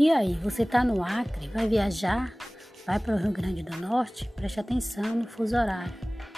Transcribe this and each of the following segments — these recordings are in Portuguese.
E aí, você está no Acre, vai viajar? Vai para o Rio Grande do Norte? Preste atenção no fuso horário.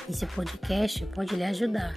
Esse podcast pode lhe ajudar.